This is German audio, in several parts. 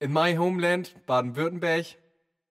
In my homeland, Baden-Württemberg,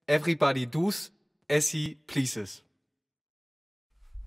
everybody does as he pleases.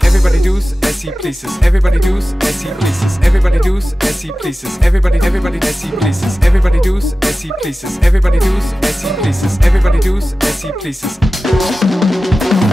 Everybody does as he pleases. Everybody does as he pleases. Everybody does as he pleases. Everybody, everybody as he pleases. Everybody does as he pleases. Everybody does as he pleases. Everybody does as he pleases.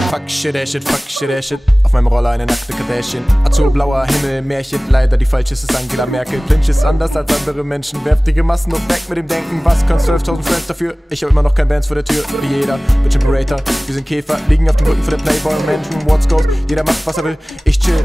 Fuck shit, that shit, fuck shit, that shit. Auf meinem Roller eine nackte Kardashian. Azurblauer Himmel, Märchen. Leider die falsche ist Angela Merkel. Lynch ist anders als andere Menschen. Werft die Massen und weg mit dem Denken. Was können 12.000 Friends dafür? Ich hab immer noch kein Bands vor der Tür. Wie jeder. Bitch Imperator. Wir sind Käfer. Liegen auf dem Rücken für der Playboy Menschen. What's goes? Jeder macht, was er will. Ich chill.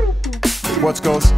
What's goes?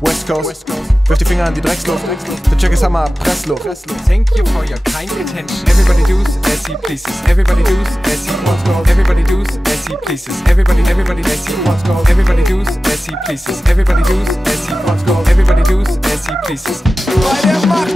West Coast. West Coast. Wirf die Finger an die Drecksluft. The Check ist Hammer, Pressluft. Thank you for your kind attention. Everybody does as he pleases. Everybody does as he wants go. Everybody does as he pleases. Everybody, everybody as he wants go. Everybody does as he pleases. Everybody does as he wants go. Everybody does as he pleases. Bei der Macht von Hohenzollern alle!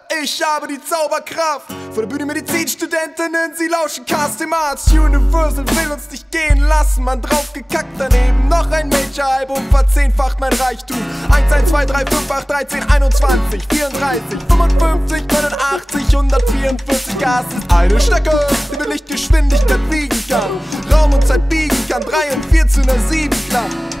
Ich habe die Zauberkraft! Vor der Bühne Medizinstudentinnen, sie lauschen Casting Arts. Universal will uns nicht gehen lassen, man drauf gekackt daneben. Noch ein Major-Album verzehnfacht mein Reichtum. 1, 1, 2, 3, 5, 8, 13, 21, 34, 55, 89, 144 Gas ist eine Strecke, die mit Lichtgeschwindigkeit fliegen kann. Raum und Zeit biegen kann, 3 und 4 zu einer 7 klappt.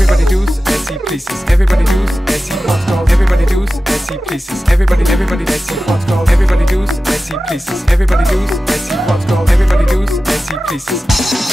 Everybody does as he pleases. Everybody does as he wants go. Everybody does as he pleases. Everybody, everybody as he wants go. Everybody does as he pleases. Everybody does as he wants go. Everybody does as he pleases.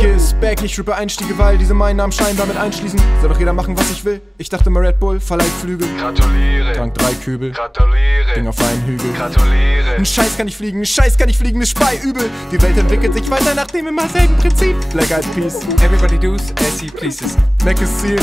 Mac ist back, ich rippe Einstiege, weil diese meinen Namen scheinbar mit einschließen. Soll doch jeder machen, was ich will. Ich dachte mal Red Bull, verleiht Flügel. Gratuliere, Trank drei Kübel, gratuliere, Ding auf einen Hügel. gratuliere. Ein Scheiß kann ich fliegen, ein Scheiß kann ich fliegen, ist Spei übel. Die Welt entwickelt sich weiter nach dem immer selben Prinzip. Black Eyed Peas, Everybody does as he pleases. Mac ist Ziel,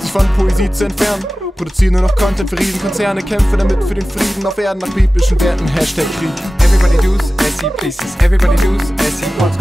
sich von Poesie zu entfernen. Produziere nur noch Content für Riesenkonzerne, kämpfe damit für den Frieden auf Erden nach biblischen Werten. Hashtag Krieg. Everybody does as he pleases. Everybody does as he wants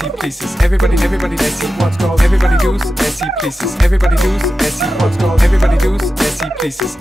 as he pleases. Everybody, everybody as he wants go. Everybody does as he pleases. Everybody does as he wants go. Everybody does as he pleases.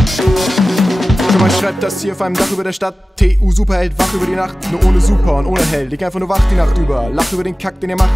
Guck mal, schreibt das hier auf einem Dach über der Stadt. TU Superheld, wach über die Nacht. Nur ohne Super und ohne Held. Ich einfach nur wach die Nacht über. Lach über den Kack, den ihr macht.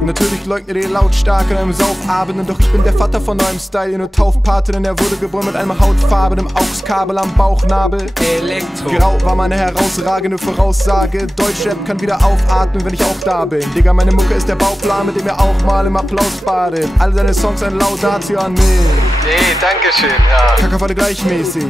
Und natürlich leugnet ihr lautstark an einem Saufabend. Doch ich bin der Vater von neuem Style. Ihr nur Taufpate, denn er wurde geboren mit einem hautfarbenem Augskabel am Bauchnabel. Elektro. Grau war meine herausragende Voraussage. Deutschrap kann wieder aufatmen, wenn ich auch da bin. Digga, meine Mucke ist der Bauplan, mit dem ihr auch mal im Applaus badet. Alle seine Songs ein Laudatio an mich. Nee, danke schön, ja. Kack auf alle gleichmäßig.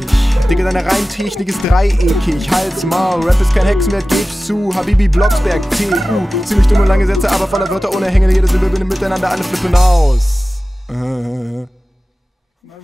Digga, deine Reimtechnik ist dreieckig. Hals, Maul, Rap ist kein Hexenwert, geb's zu. Habibi, Blocksberg, TU. Ziemlich dumme lange Sätze, aber voller Wörter ohne Hängen. Jede Silbe bindet miteinander, alle flippen aus. Äh. Mann,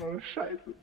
oh, Scheiße.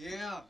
Yeah.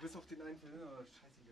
Bis auf den einen Film, aber scheiße.